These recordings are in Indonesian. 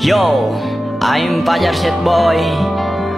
Yo, I'm Fajar Set Boy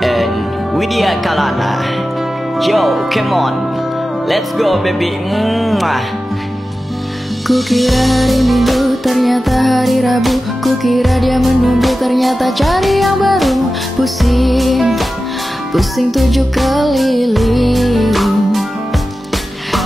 and Widya Kalana. Yo, come on, let's go baby. Mwah. Kukira hari Minggu ternyata hari Rabu Kukira dia menunggu ternyata cari yang baru Pusing, pusing tujuh keliling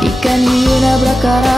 Ikan hiu nabrak karang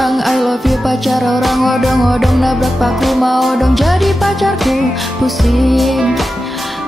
pacar orang odong-odong Nabrak paku mau dong jadi pacarku Pusing,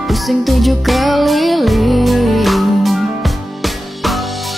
pusing tujuh keliling.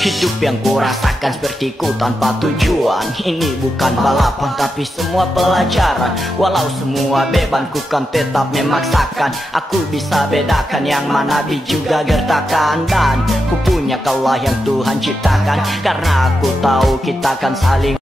Hidup yang kurasakan seperti ku tanpa tujuan Ini bukan balapan tapi semua pelajaran. Walau semua beban ku kan tetap memaksakan. Aku bisa bedakan yang mana bi juga gertakan. Dan ku punya kaulah yang Tuhan ciptakan Karena aku tahu kita kan saling